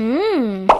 嗯。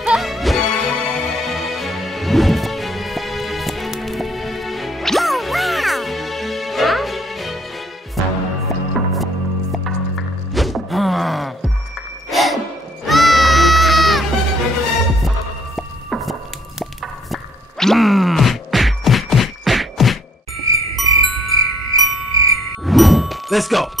Let's go.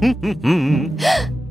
Hmm.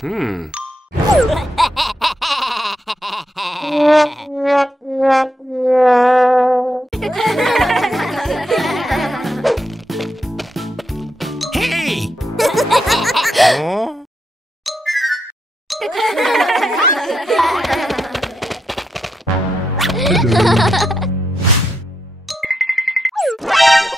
Hmm.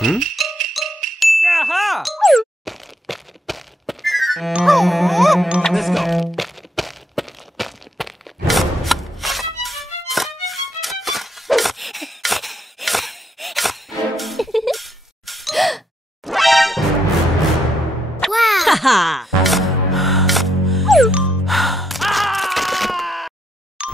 Hmm?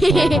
Hehehehe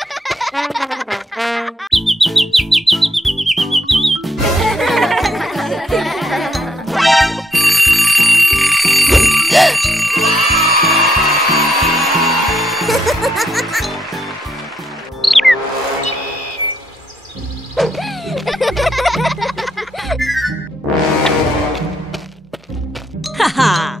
か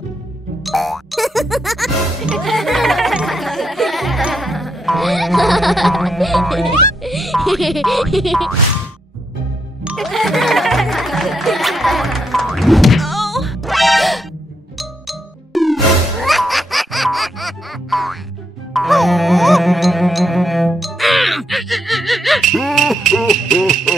Oh!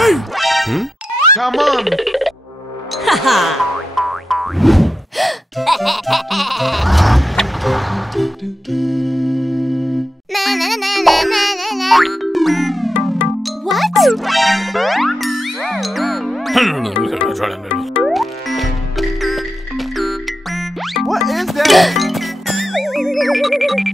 Hmm? Come on! Haha!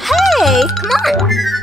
hey, come on.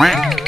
Quack.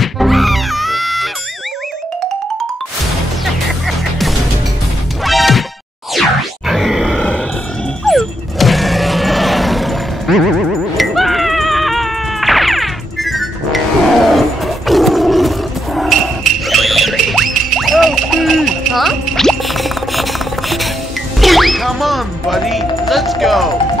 Let's go.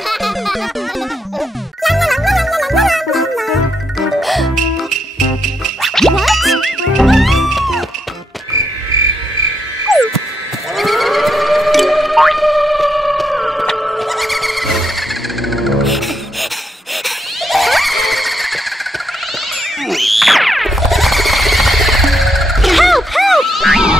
哈哈哈哈哈哈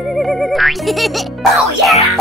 oh, yeah!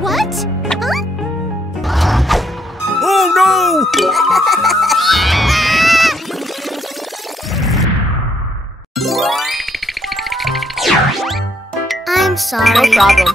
what? Huh? Oh, no! I'm sorry. No problem.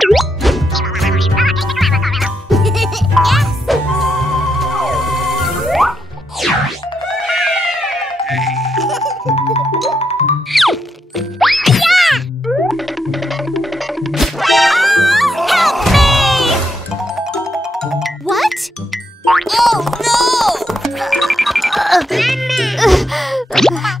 妈妈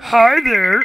Hi there.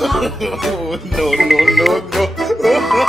no, no, no, no.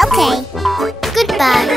okay. Goodbye.